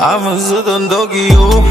Am văzut în Tokyo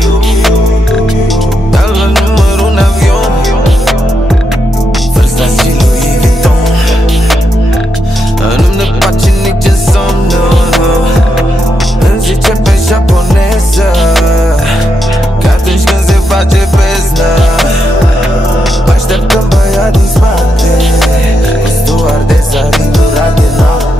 Dar la numărul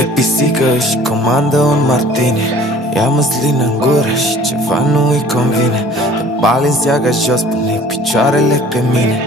de pisică și comandă un martini. Ia măslină în gură și ceva nu îi convine De Balenciaga jos pune picioarele pe mine.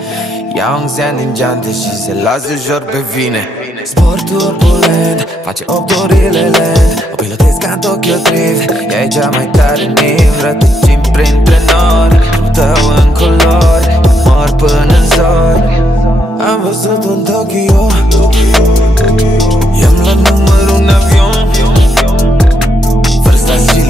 Ia un zean din geante și se lasă jor pe vine. Sport turbulent, face 8 orile lent O pilotez ca în Tokyo Drift Ea e cea mai tare niv Rătăcim printre nori. Trupul tău în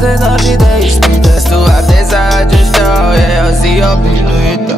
meu atât dorit de ispită Stuardeza ajută-o, e o zi obișnuită.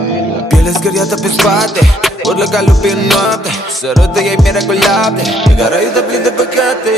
Piele zgâriată pe spate Urlă ca lupi în noapte. Sărută ei miere cu lapte E ca raiul de plin de păcate.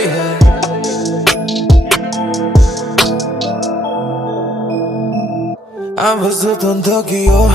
Am văzut un Tokyo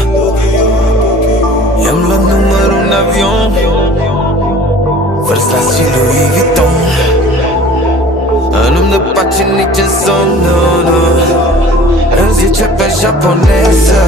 I-am luat numărul un avion. Vârsta și lui Nu-mi dă pace nici în somn, no, no Îmi zice pe japoneză